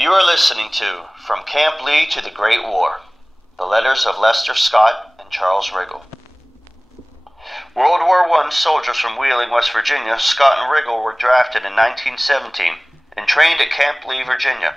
You are listening to From Camp Lee to the Great War The Letters of Lester Scott and Charles Riggle. World War I soldiers from Wheeling, West Virginia, Scott and Riggle were drafted in 1917 and trained at Camp Lee, Virginia.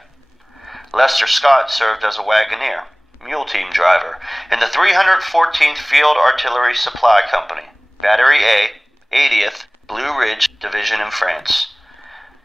Lester Scott served as a wagoner, mule team driver, in the 314th Field Artillery Supply Company, Battery A, 80th Blue Ridge Division in France.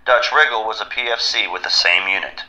Dutch Riggle was a PFC with the same unit.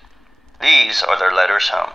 These are their letters home.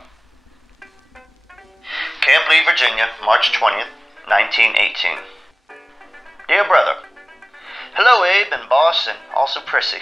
Camp Lee, Virginia, March 20th, 1918. Dear Brother, Hello, Abe and Boss, and also Prissy.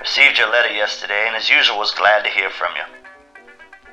Received your letter yesterday, and as usual was glad to hear from you.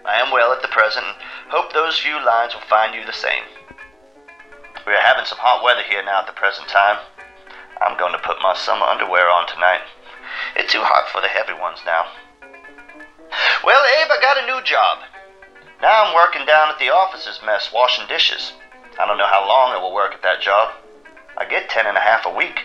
I am well at the present, and hope those few lines will find you the same. We are having some hot weather here now at the present time. I'm going to put my summer underwear on tonight. It's too hot for the heavy ones now. Got a new job. Now I'm working down at the officers' mess washing dishes. I don't know how long I will work at that job. I get ten and a half a week.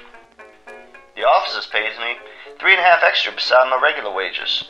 The officers pays me three and a half extra beside my regular wages.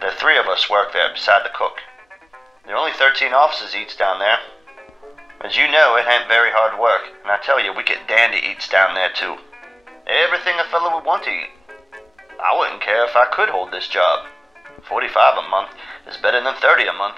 The three of us work there beside the cook. There are only thirteen officers eats down there. As you know, it ain't very hard work, and I tell you, we get dandy eats down there too. Everything a fellow would want to eat. I wouldn't care if I could hold this job. 45 a month is better than 30 a month.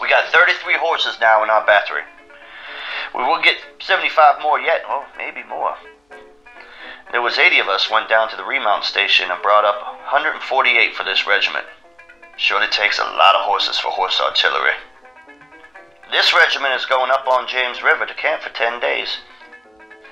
We got 33 horses now in our battery. We will get 75 more yet, or maybe more. There was 80 of us went down to the remount station and brought up 148 for this regiment. Surely takes a lot of horses for horse artillery. This regiment is going up on James River to camp for 10 days.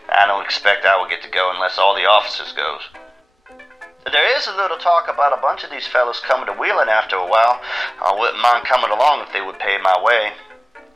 I don't expect I will get to go unless all the officers goes. There is a little talk about a bunch of these fellows coming to Wheeling after a while. I wouldn't mind coming along if they would pay my way.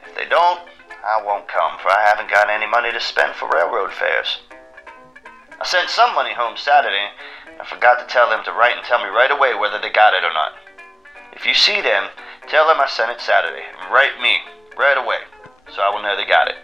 If they don't, I won't come, for I haven't got any money to spend for railroad fares. I sent some money home Saturday. I forgot to tell them to write and tell me right away whether they got it or not. If you see them, tell them I sent it Saturday, and write me right away, so I will know they got it.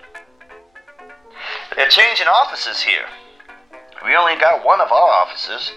They're changing offices here. We only got one of our offices.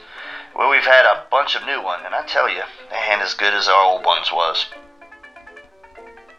Well, we've had a bunch of new ones, and I tell you, they ain't as good as our old ones was.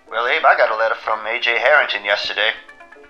Well, Abe, I got a letter from A.J. Harrington yesterday.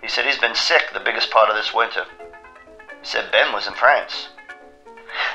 He said he's been sick the biggest part of this winter. He said Ben was in France.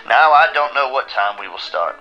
Now I don't know what time we will start.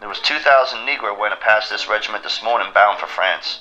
There was 2,000 Negro went past this regiment this morning bound for France.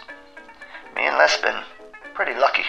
Me and Les been pretty lucky.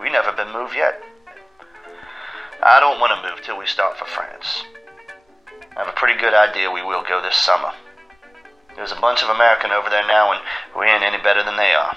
We never been moved yet. I don't want to move till we start for France. I have a pretty good idea we will go this summer. There's a bunch of American over there now, and we ain't any better than they are.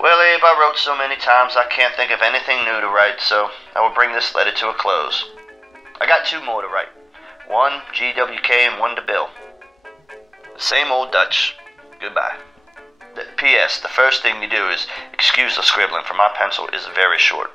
Well, Abe, I wrote so many times I can't think of anything new to write, so I will bring this letter to a close. I got two more to write one GWK and one to Bill. The same old Dutch. Goodbye. The P.S. The first thing you do is excuse the scribbling, for my pencil is very short.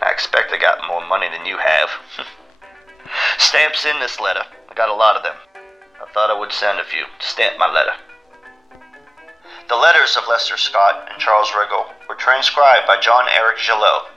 I expect I got more money than you have. Stamps in this letter. I got a lot of them. I thought I would send a few to stamp my letter. The letters of Lester Scott and Charles Riggle were transcribed by John Eric Gillot.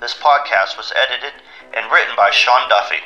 This podcast was edited and written by Sean Duffy,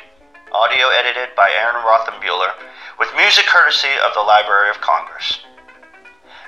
audio edited by Aaron Rothenbuehler, with music courtesy of the Library of Congress.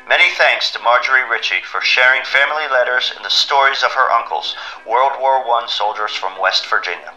Many thanks to Marjorie Ritchie for sharing family letters and the stories of her uncles, World War I soldiers from West Virginia.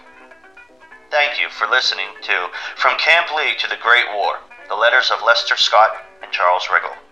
Thank you for listening to From Camp Lee to the Great War, the letters of Lester Scott and Charles Riggle.